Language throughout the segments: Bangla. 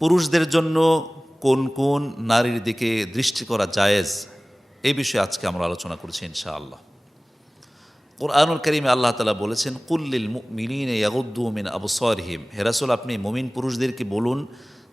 পুরুষদের জন্য কোন কোন নারীর দিকে দৃষ্টি করা জায়েজ, এই বিষয়ে আজকে আমরা আলোচনা করছি ইনশাআল্লাহ। কোরআনুল করিমে আল্লাহ তালা বলেছেন কুল্লিল মিনিন ইয়াগুদ্দু মিন আবসরহিম। হেরাসুল আপনি মুমিন পুরুষদেরকে বলুন,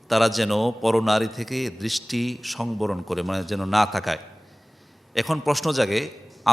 তারা যেন পরনারী থেকে দৃষ্টি সংবরণ করে মানে যেন না তাকায়। এখন প্রশ্ন জাগে,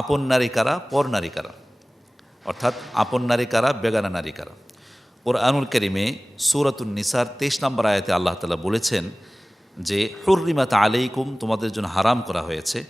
আপন নারী কারা পর নারী কারা? অর্থাৎ আপন নারী কারা, বেগানা নারী কারা? কোরআনুল করিমে সুরাতুন নিসার তেইশ নম্বর আয়াতে আল্লাহ তালা বলেছেন যে, হুররিমাত আলাইকুম, তোমাদের জন্য হারাম করা হয়েছে।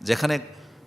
যেখানে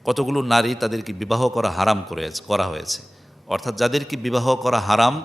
কতগুলো নারী তাদেরকে বিবাহ করা হারাম করে করা হয়েছে। অর্থাৎ যাদেরকে বিবাহ করা হারাম,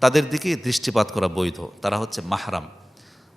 তাদের দিকে দৃষ্টিপাত করা বৈধ। তারা হচ্ছে মাহারাম।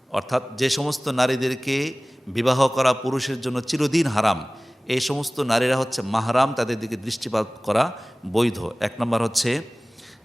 অর্থাৎ যে সমস্ত নারীদেরকে বিবাহ করা পুরুষের জন্য চিরদিন হারাম, এই সমস্ত নারীরা হচ্ছে মাহারাম, তাদের দিকে দৃষ্টিপাত করা বৈধ। এক নম্বর হচ্ছে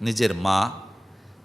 নিজের মা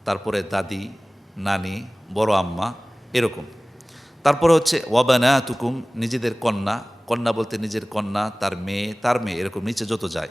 তারপরে দাদি, নানি, বড় আম্মা, এরকম। তারপরে হচ্ছে ওয়াবানা তুকুম নিজেদের কন্যা। কন্যা বলতে নিজের কন্যা, তার মেয়ে তার মেয়ে, এরকম নিচে যত যায়।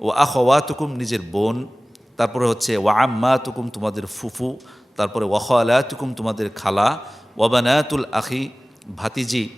ও আহওয়া তুকুম নিজের বোন। তারপরে হচ্ছে, ওয়া আম্মা তুকুম তোমাদের ফুফু। তারপরে ওয়াহলা তুকুম তোমাদের খালা। ওয়াবানাতুল আখি ভাতিজি।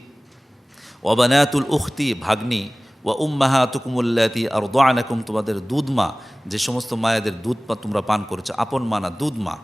ওয়াবানাতুল উখতি ভাগ্নি। ওয়া উম্মাহা তুকুমুল্লাতি আর দোয়ানাকুম তোমাদের দুধমা, যে সমস্ত মায়েদের দুধ পা তোমরা পান করেছ, আপন মানা দুধ মা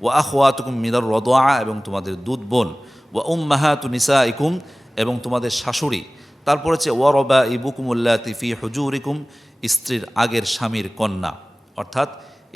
ও আহওয়া তুকুম মিদার রদোয়া এবং তোমাদের দুধ বোন। ওয়া উম্মাহা তু নিসা ইকুম এবং তোমাদের শাশুড়ি। তারপর হচ্ছে, ওয়া রবা ইবুকুমুল্লাতি ফি হুজুরিকুম স্ত্রীর আগের স্বামীর কন্যা। অর্থাৎ,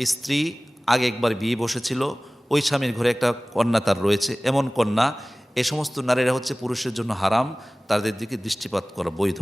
স্ত্রী আগে একবার বিয়ে বসেছিল, ওই স্বামীর ঘরে একটা কন্যা তার রয়েছে। এমন কন্যা, এ সমস্ত নারীরা হচ্ছে পুরুষের জন্য হারাম, তাদের দিকে দৃষ্টিপাত করা বৈধ।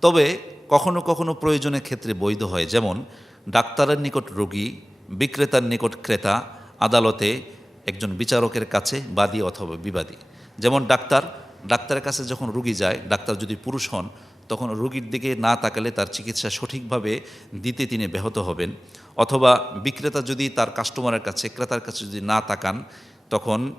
তবে কখনো কখনো প্রয়োজনের ক্ষেত্রে বৈধ হয়। যেমন, ডাক্তারের নিকট রোগী, বিক্রেতার নিকট ক্রেতা, আদালতে একজন বিচারকের কাছে বাদী অথবা বিবাদী। যেমন, ডাক্তার, ডাক্তারের কাছে যখন রুগী যায়, ডাক্তার যদি পুরুষ হন, তখন রুগীর দিকে না তাকালে তার চিকিৎসা সঠিকভাবে দিতে তিনি ব্যাহত হবেন। অথবা, বিক্রেতা যদি তার কাস্টমারের কাছে, ক্রেতার কাছে যদি না তাকান, তখন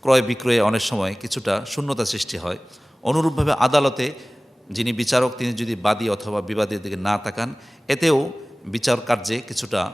ক্রয় বিক্রয়ে অনেক সময় কিছুটা শূন্যতা সৃষ্টি হয়। অনুরূপভাবে আদালতে যিনি বিচারক, তিনি যদি বাদী অথবা বিবাদীর দিকে না তাকান, এতেও বিচার কার্যে কিছুটা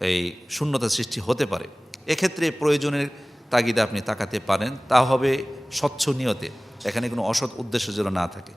এই শূন্যতা সৃষ্টি হতে পারে। এক্ষেত্রে প্রয়োজনের তাগিদে আপনি তাকাতে পারেন, তা হবে স্বচ্ছ নিয়তে, এখানে কোনো অসৎ উদ্দেশ্য যেন না থাকে।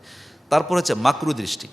তারপর হচ্ছে মাকরু দৃষ্টি।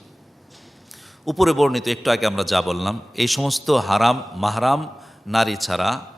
উপরে বর্ণিত, একটু আগে আমরা যা বললাম, এই সমস্ত হারাম, মাহারাম নারী ছাড়া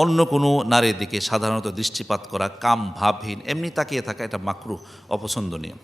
অন্য কোনো নারীর দিকে সাধারণত দৃষ্টিপাত করা, কাম, ভাবহীন, এমনি তাকিয়ে থাকা এটা মাকরু, অপছন্দনীয়।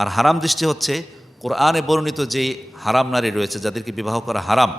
আর হারাম দৃষ্টি হচ্ছে কোরআনে বর্ণিত যে হারাম নারী রয়েছে, যাদেরকে বিবাহ করা হারাম,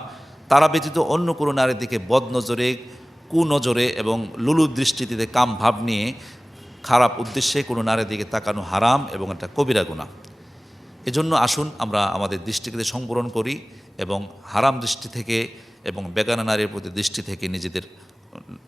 তারা ব্যতীত অন্য কোনো নারীর দিকে বদনজরে, কুনজরে এবং লুলু দৃষ্টিতে কাম, ভাব নিয়ে খারাপ উদ্দেশ্যে কোনো নারীর দিকে তাকানো হারাম এবং একটা কবিরা গুণা এজন্য আসুন আমরা আমাদের দৃষ্টিকে সংবরণ করি এবং হারাম দৃষ্টি থেকে এবং বেগানা নারীর প্রতি দৃষ্টি থেকে নিজেদের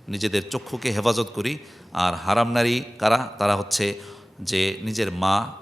নিজেদের চক্ষুকে হেফাজত করি। আর হারাম নারী কারা? তারা হচ্ছে যে নিজের মা,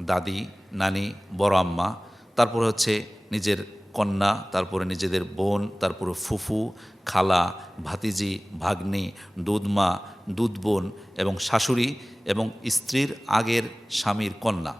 দাদি, নানি, বড় আম্মা, তারপরে হচ্ছে নিজের কন্যা, তারপরে নিজেদের বোন, তারপরে ফুফু, খালা, ভাতিজি, ভাগ্নি, দুধমা দুধ বোন এবং শাশুড়ি এবং স্ত্রীর আগের স্বামীর কন্যা।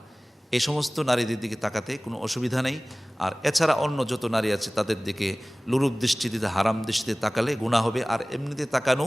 এই সমস্ত নারীদের দিকে তাকাতে কোনো অসুবিধা নেই। আর এছাড়া অন্য যত নারী আছে, তাদের দিকে লুরুপ দৃষ্টিতে, হারাম দৃষ্টিতে তাকালে গুণা হবে। আর এমনিতে তাকানো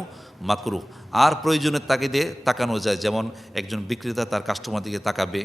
মাকরু আর প্রয়োজনের তাগিদে তাকানো যায়। যেমন একজন বিক্রেতা তার কাস্টমার দিকে তাকাবে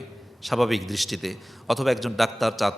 স্বাভাবিক দৃষ্টিতে, অথবা একজন ডাক্তার চার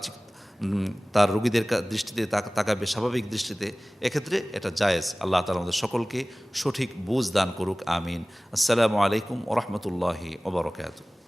তার রোগীদের দৃষ্টিতে তাকাবে স্বাভাবিক দৃষ্টিতে। এক্ষেত্রে এটা জায়েজ। আল্লাহ তালা আমাদের সকলকে সঠিক বুঝ দান করুক। আমিন। আসসালামু আলাইকুম ওরহমতুল্লাহি ওবরকাত